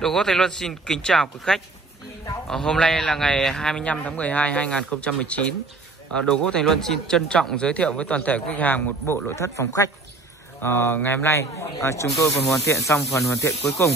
Đồ gỗ Thành Luân xin kính chào quý khách. Ờ, hôm nay là ngày 25 tháng 12 2019. Ờ, Đồ gỗ Thành Luân xin trân trọng giới thiệu với toàn thể khách hàng một bộ nội thất phòng khách. Ờ, ngày hôm nay ờ, chúng tôi vừa hoàn thiện xong phần hoàn thiện cuối cùng.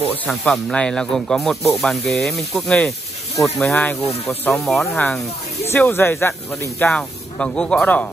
Bộ sản phẩm này là gồm có một bộ bàn ghế Minh Quốc Nghê cột 12 gồm có 6 món hàng siêu dày dặn và đỉnh cao bằng gỗ gõ đỏ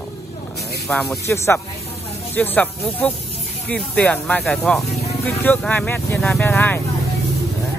và một chiếc sập chiếc sập ngũ phúc kim tiền mai cải thọ kích thước 2m x 2m2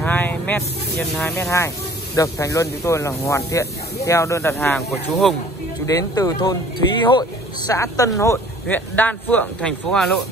2m x 2m2 được Thành Luân chúng tôi là hoàn thiện theo đơn đặt hàng của chú Hùng. Chú đến từ thôn Thúy Hội xã Tân Hội huyện Đan Phượng thành phố Hà Nội.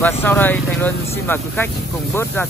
Và sau đây Thành Luân xin mời quý khách cùng bớt ra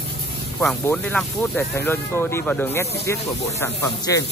khoảng 4 đến 5 phút để Thành Luân chúng tôi đi vào đường nét chi tiết của bộ sản phẩm trên.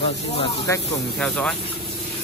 Vâng xin mời quý khách cùng theo dõi.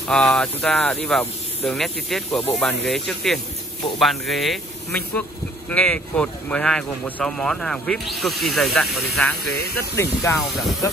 À, chúng ta đi vào đường nét chi tiết của bộ bàn ghế trước tiên. Bộ bàn ghế Minh Quốc nghe cột 12 gồm có 6 món hàng VIP cực kỳ dày dặn và cái dáng ghế rất đỉnh cao đẳng cấp.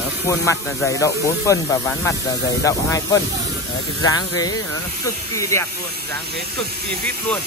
Ờ, khuôn mặt là dày đậu 4 phân và ván mặt là dày đậu 2 phân. Đấy, cái dáng ghế nó là cực kỳ đẹp luôn dáng ghế cực kỳ VIP luôn.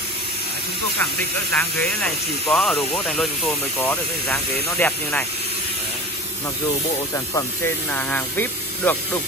Đấy, chúng tôi khẳng định các dáng ghế này chỉ có ở đồ gỗ Thành Luân chúng tôi mới có được cái dáng ghế nó đẹp như này. Đấy, mặc dù bộ sản phẩm trên là hàng VIP được đục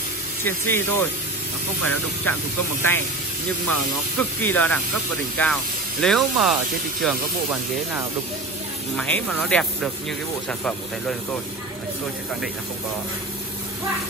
CNC thôi nó không phải là đục chạm thủ công bằng tay nhưng mà nó cực kỳ là đẳng cấp và đỉnh cao nếu mà ở trên thị trường có bộ bàn ghế nào đục máy mà nó đẹp được như cái bộ sản phẩm của Thái Luân của tôi chúng tôi sẽ khẳng định là không có.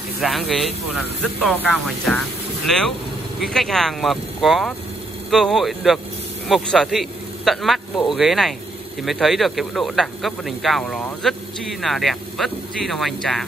Cái dáng ghế tôi là rất to cao hoành tráng. Nếu quý khách hàng mà có cơ hội được mục sở thị tận mắt bộ ghế này, thì mới thấy được cái độ đẳng cấp và đỉnh cao của nó rất chi là đẹp, rất chi là hoành tráng.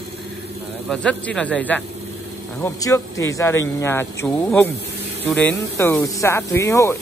Và rất chi là dày dặn. Hôm trước thì gia đình nhà chú Hùng, chú đến từ xã Thúy Hội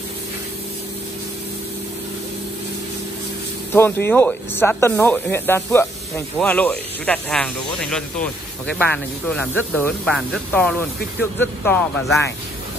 thôn Thúy Hội, xã Tân Hội, huyện Đan Phượng, thành phố Hà Nội. Chú đặt hàng đồ gỗ Thành Luân chúng tôi và cái bàn này chúng tôi làm rất lớn, bàn rất to luôn, kích thước rất to và dài.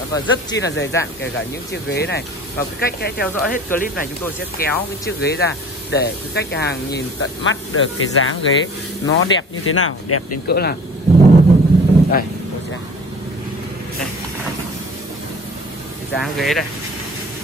Và rất chi là dày dặn, kể cả những chiếc ghế này. Và cái cách hãy theo dõi hết clip này, chúng tôi sẽ kéo cái chiếc ghế ra để cái khách hàng nhìn tận mắt được cái dáng ghế nó đẹp như thế nào, đẹp đến cỡ nào. Đây đây. Cái dáng ghế đây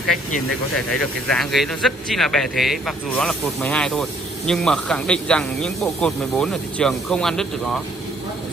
cách nhìn đây có thể thấy được cái dáng ghế nó rất chi là bè thế, mặc dù đó là cột 12 thôi, nhưng mà khẳng định rằng những bộ cột 14 ở thị trường không ăn đứt được nó.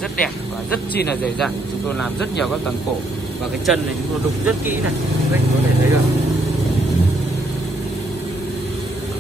Rất đẹp và rất chi là dày dặn. Chúng tôi làm rất nhiều các tầng cổ và cái chân này chúng tôi đục rất kỹ này. Các có thể thấy được.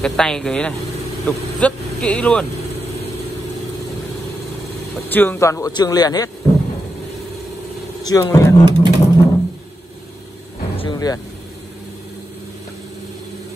Cái tay ghế này đục rất kỹ luôn. Và trương toàn bộ trương liền hết. Trương liền. Trương liền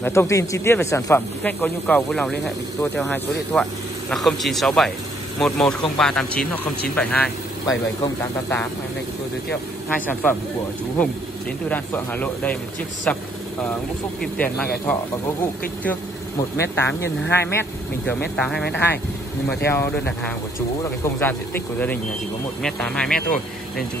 là thông tin chi tiết về sản phẩm. Khách có nhu cầu vui lòng liên hệ với chúng tôi theo hai số điện thoại. Là 0967 110389 hoặc 0972 770888 ngày hôm nay chúng tôi giới thiệu hai sản phẩm của chú Hùng đến từ Đan Phượng Hà Nội. Đây là một chiếc sập ở Ngũ Phúc Kim Tiền Mai Cải Thọ và có gụ kích thước 1m8 x 2m bình thường 1m8 2m2 nhưng mà theo đơn đặt hàng của chú là cái không gian diện tích của gia đình là chỉ có 1m8 2m thôi. Nên chúng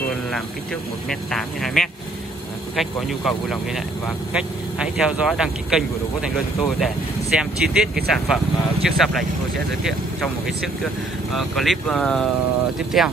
tôi làm kích thước 1m8 x 2m khách có nhu cầu vui lòng liên hệ và khách hãy theo dõi đăng ký kênh của đồ gỗ thành luân chúng tôi để xem chi tiết cái sản phẩm uh, chiếc sập này chúng tôi sẽ giới thiệu trong một cái chiếc uh, clip uh, tiếp theo.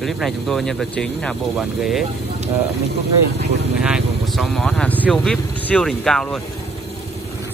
Clip này chúng tôi nhân vật chính là bộ bàn ghế uh, Minh Quốc Nghê cột 12 gồm có 6 món hàng siêu vip siêu đỉnh cao luôn.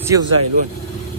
Siêu dày luôn.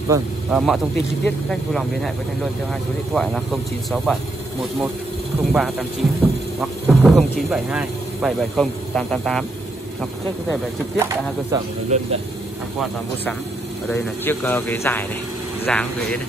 Vâng uh, mọi thông tin chi tiết khách vui lòng liên hệ với thành luân theo hai số điện thoại là 0967 110389 hoặc 0972 770 888 hoặc khách có thể về trực tiếp tại hai cơ sở. Của người dân để tham quan và mua sắm. Ở đây là chiếc uh, ghế dài này dáng ghế này.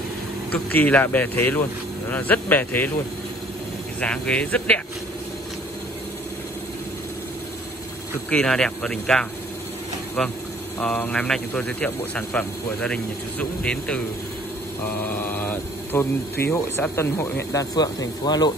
Cực kỳ là bề thế luôn. Đó là rất bề thế luôn. Cái dáng ghế rất đẹp. Cực kỳ là đẹp và đỉnh cao. Vâng uh, ngày hôm nay chúng tôi giới thiệu bộ sản phẩm của gia đình nhà chú Dũng đến từ uh, thôn Thúy Hội xã Tân Hội huyện Đan Phượng thành phố Hà Nội.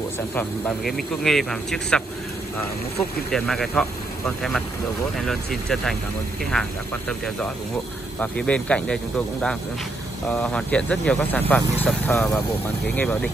Bộ sản phẩm bàn ghế Minh Quốc Nghê và chiếc sập uh, ngũ phúc kim tiền mai cái thọ Vâng, thay mặt đồ gỗ Thành luôn xin chân thành cảm ơn khách hàng đã quan tâm theo dõi ủng hộ. Và phía bên cạnh đây chúng tôi cũng đang uh, hoàn thiện rất nhiều các sản phẩm như sập thờ và bộ bàn ghế nghe bảo định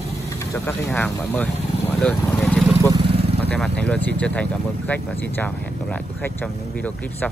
cho các khách hàng mọi mời mọi nơi mọi miền trên toàn quốc. Và thay mặt Thành Luân xin chân thành cảm ơn khách và xin chào hẹn gặp lại quý khách trong những video clip sau.